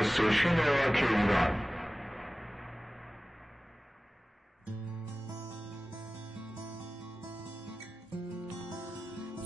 station راک ایران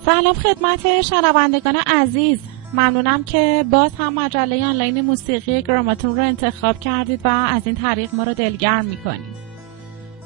سلام خدمت شنوندگان عزیز. ممنونم که باز هم مجله آنلاین موسیقی گراماتون رو انتخاب کردید و از این طریق ما رو دلگرم می‌کنید.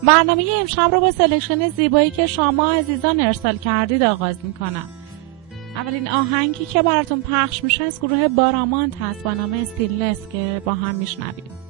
برنامه امشب رو با selection زیبایی که شما عزیزان ارسال کردید آغاز می‌کنم. اولین آهنگی که براتون پخش میشه از گروه بارامانت هست. با نام استیلنس که با هم میشنویم.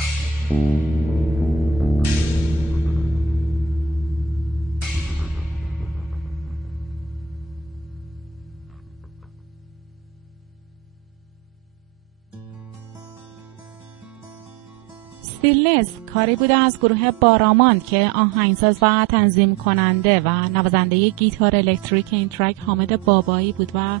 Stillness کاری بوده از گروه باراماند که آهنگساز و تنظیم کننده و نوازنده گیتار الکتریک این track حامد بابایی بود و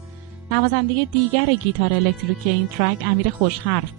نوازنده دیگر گیتار الکتریک این track امیر خوشحرف.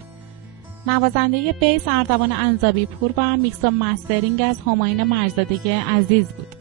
نوازنده bass اردوان انزابی پور و میکس و mastering از هماین مرزادگی عزیز بود.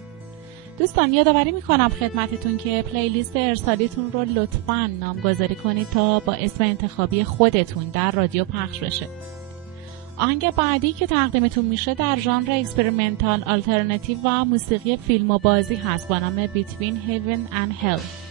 دوستان یادآوری می‌کنم خدمتتون که playlist ارسالیتون رو لطفا نامگذاری کنید تا با اسم انتخابی خودتون در رادیو پخش بشه. آهنگ بعدی که تقدیمتون میشه در ژانر experimental alternative و موسیقی فیلم و بازی هست. با نام Between Heaven and Hell.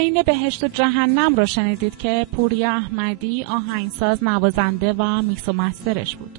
بین بهشت و جهنم رو شنیدید که پوریا احمدی آهنگساز نوازنده و میکس و مسترش بود.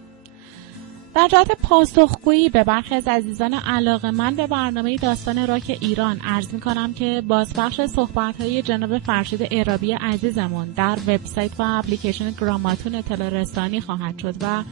در جهت پاسخگویی به برخی از عزیزان علاقه من به برنامه داستان راک ایران عرض می کنم که بازپخش صحبت های جناب فرشید ایرابی عزیزمون در وبسایت و اپلیکیشن گراماتون اطلاع رسانی خواهد شد و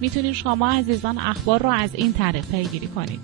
می‌تونید شما عزیزان اخبار را از این طریق پیگیری کنید.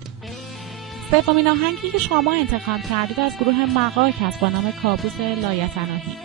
سومین آهنگی که شما انتخاب کردید از گروه مقاک است با نام کابوس لایتناهی.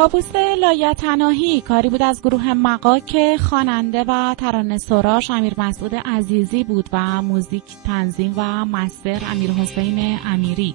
کابوس لایتناهی کاری بود از گروه مقا که خواننده و ترانه سراش امیر مسعود عزیزی بود و موزیک تنظیم و master امیر حسین امیری.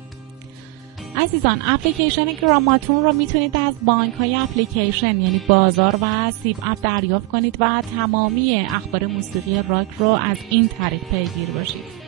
عزیزان اپلیکیشن گراماتون رو می‌تونید از بانک های اپلیکیشن یعنی بازار و سیب اپ دریافت کنید و تمامی اخبار موسیقی راک رو از این طریق پیگیر باشید.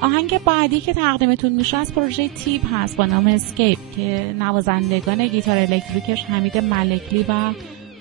آهنگ بعدی که تقدیمتون میشه از پروژه تیپ هست با نام Escape که نوازندگان گیتار الکتریکش حمید ملکلی و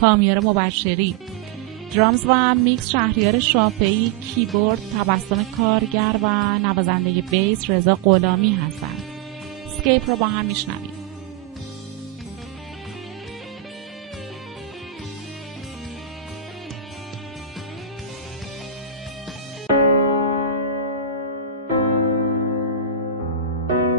کامیار مبشری. drums و میکس شهریار شافعی کیبورد تبسم کارگر و نوازنده bass رضا غلامی هستند Escape رو با هم میشنویم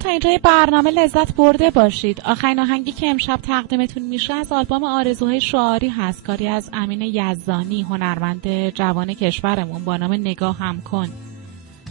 تا اینجای برنامه لذت برده باشید. آخرین آهنگی که امشب تقدیمتون میشه از آلبوم آرزوهای شعاری هست. کاری از امین یزدانی هنرمند جوان کشورمون. با نام نگاه هم کن.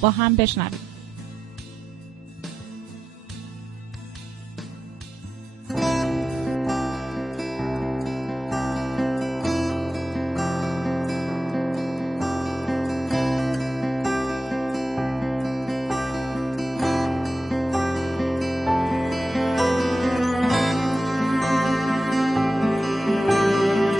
با هم بشنوید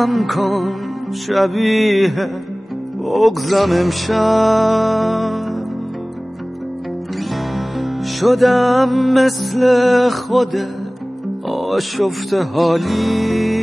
نگاهم کن شبیه بغزم امشب. شدم مثل خود آشفت حالی.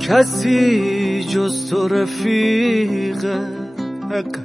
کسی جز تو رفیق حق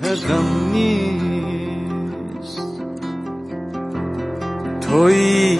نیست. تویی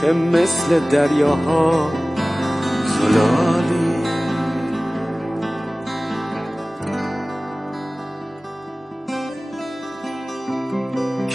که مثل دریاها زلالی.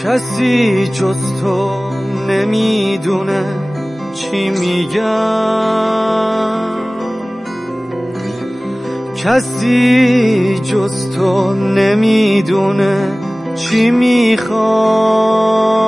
کسی جز تو نمی‌دونه چی میگم. کسی جز تو نمی‌دونه چی می‌خوام.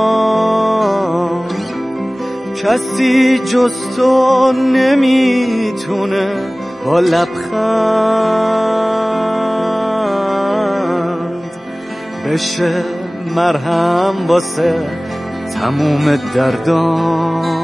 کسی جز تو نمی‌تونه با لبخند بشه مرهم واسه تموم دردان.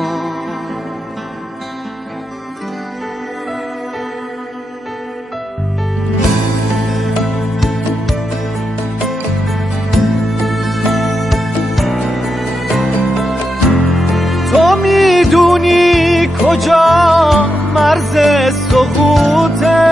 سقوطه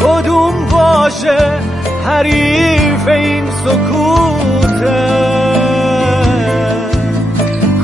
کدوم باشه حریف این سکوته؟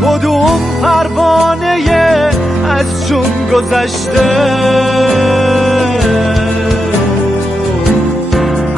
کدوم پروانه از جون گذشته؟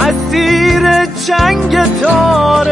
اسیر چنگ تار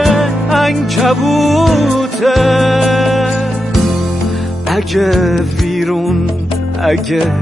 انکبوته. اگه ویرون اگه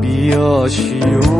بیاشیونم.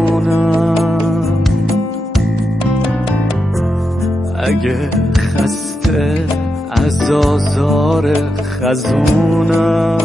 اگه خسته از آزار خزونم.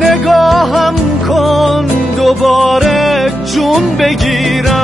نگاهم کن دوباره جون بگیرم.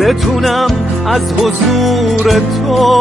بتونم از حضور تو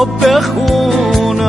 بخونم.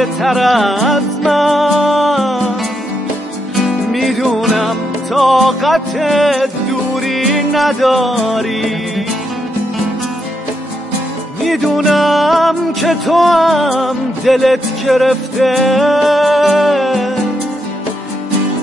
خسته تر از من. می‌دونم طاقت دوری نداری. می‌دونم که تو هم دلت گرفته.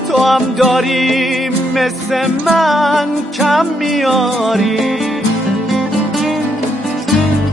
تو هم داری مثل من کم میاری.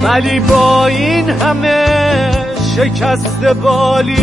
ولی با این همه شکست بالی.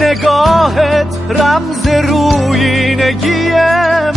نگاهت رمز روینگی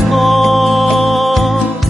ماست.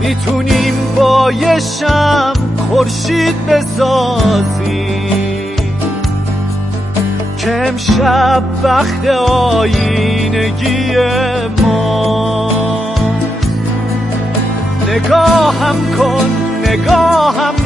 می‌تونیم با یه شم خورشید بسازیم. که امشب وقت آینگی ماست. نگاهم کن نگاهم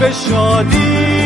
به شادی.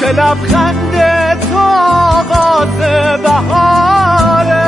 که لبخند تازه بهاره.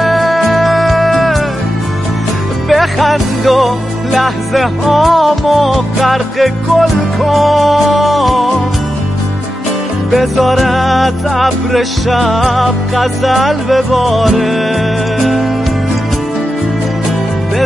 بخند و لحظه هامو غرق گل کن. بذارت ابر شب غزل بباره.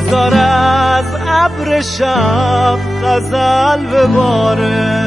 بذار از ابر شب غزل بباره.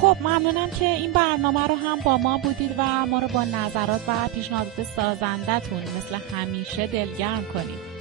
خب ممنونم که این برنامه رو هم با ما بودید و ما رو با نظرات و پیشنهادات سازندتون مثل همیشه دلگرم کنید.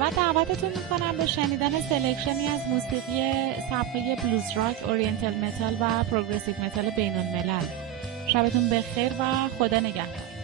و دعوتتون می‌کنم به شنیدن selection ی از موسیقی سبکای blues rock، oriental metal و progressive metal بین الملل شبتون بخیر و خدا نگهدار.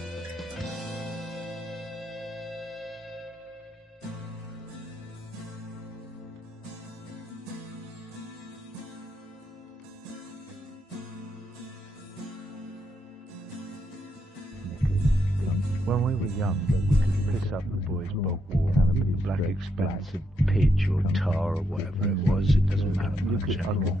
We were young, we could piss up the boys' bog wall, canopy, black expensive pitch or tar or whatever it was. It doesn't matter much anymore.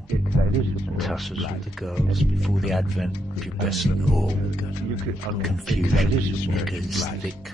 Tussles with the girls before the advent of pubescent whore. Confusion, knickers, thick,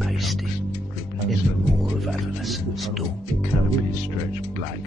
pasty. In the moor of adolescence, dawn. Canopies stretched black.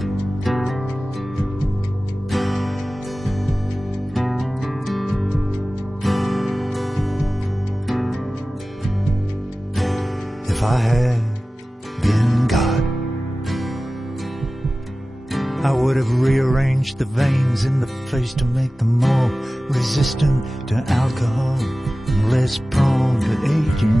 Face to make them more resistant to alcohol and less prone to aging.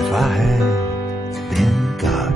If I had been God,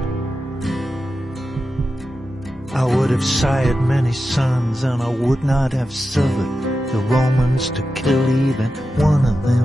I would have sired many sons and I would not have suffered the Romans to kill even one of them.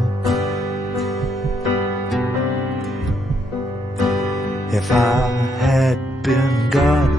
If I had been God,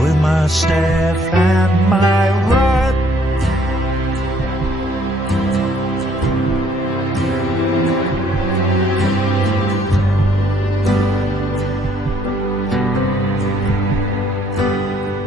with my staff and my rod,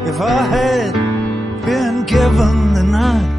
if I had been given the night,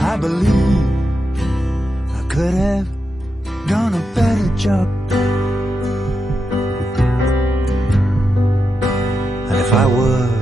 I believe I could have job. And if I were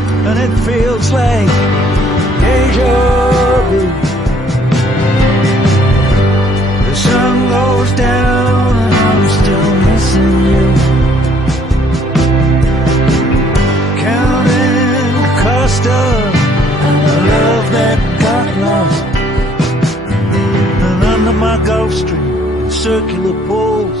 my Gulf Stream in circular pools.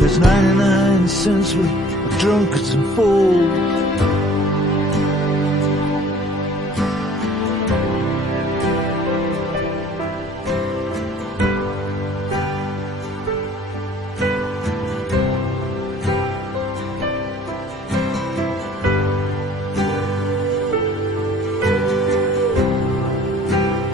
There's 99 cents worth of drunkards and fools.